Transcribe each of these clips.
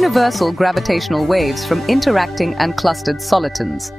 universal gravitational waves from interacting and clustered solitons.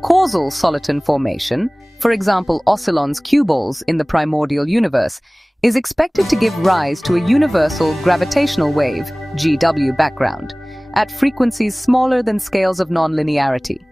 Causal soliton formation, for example oscillons Q-balls in the primordial universe, is expected to give rise to a universal gravitational wave, GW background, at frequencies smaller than scales of nonlinearity.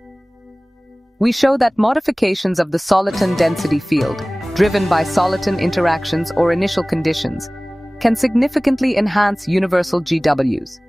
We show that modifications of the soliton density field, driven by soliton interactions or initial conditions, can significantly enhance universal GWs.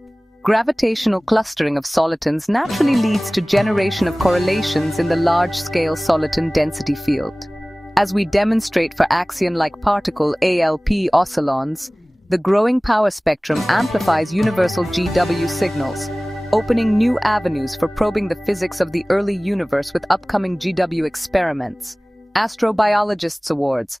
Gravitational clustering of solitons naturally leads to generation of correlations in the large-scale soliton density field. As we demonstrate for axion-like particle ALP oscillons, the growing power spectrum amplifies universal GW signals, opening new avenues for probing the physics of the early universe with upcoming GW experiments. Astrobiologists Awards.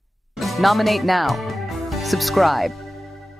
Nominate now. Subscribe.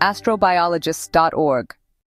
astrobiologists.org